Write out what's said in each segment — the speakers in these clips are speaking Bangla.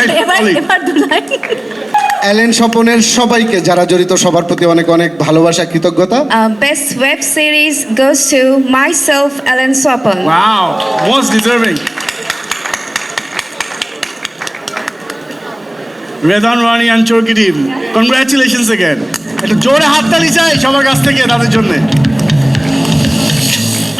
Alright, এবার Ollie. এবার দুলাই অ্যালেন স্বপনের সবাইকে যারা জড়িত সবার প্রতি অনেক অনেক ভালোবাসা কৃতজ্ঞতা Uh, best web series goes to myself, Ellen Swapan. Wow, most deserving. Vedan Rani and Chorki team, congratulations again. একটা জোরে হাততালি চাই সবার কাছ থেকে তাদের জন্য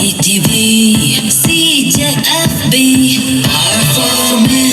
ETV, CJFB, into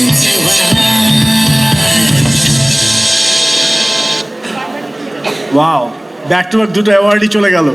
wow back to back দুটো অ্যাওয়ার্ডই চলে গেল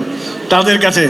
তাদের কাছে।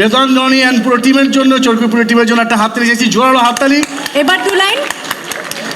রেজন রনি অ্যান্ড পুরো টিমের জন্য চরকি পুরো টিমের জন্য একটা হাততালি চাইছি জোরালো হাততালি এবার দু লাইন।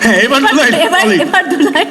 হ্যাঁ এবার এবার বলি। এবার দু লাইন।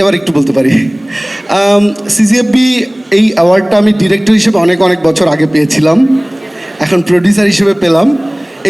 এবার একটু বলতে পারি। সিজিএফবি এই অ্যাওয়ার্ডটা আমি ডিরেক্টর হিসেবে অনেক অনেক বছর আগে পেয়েছিলাম। এখন প্রডিউসার হিসেবে পেলাম।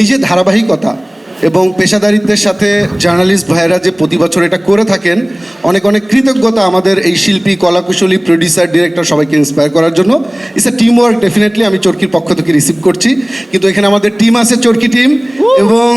এই যে ধারাবাহিকতা এবং পেশাদারিত্বের সাথে জার্নালিস্ট ভাইয়েরা যে প্রতি বছর এটা করে থাকেন অনেক অনেক কৃতজ্ঞতা আমাদের এই শিল্পী কলাকুশলী প্রডিউসার ডিরেক্টর সবাইকে ইন্সপায়ার করার জন্য। It's a team work definitely আমি চরকির পক্ষ থেকে রিসিভ করছি। কিন্তু এখানে আমাদের টিম আছে চরকি টিম এবং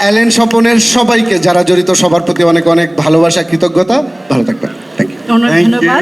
অ্যালেন স্বপনের সবাইকে যারা জড়িত সবার প্রতি অনেক অনেক ভালোবাসা কৃতজ্ঞতা। ভালো থাকবেন। Thank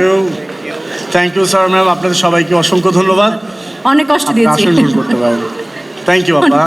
you thank you sir ma'am আপনাদের সবাইকে অসংখ্য ধন্যবাদ। অনেক কষ্ট দিয়েছি। আসল ভুল করতে পারেন। থ্যাংক ইউ আপা।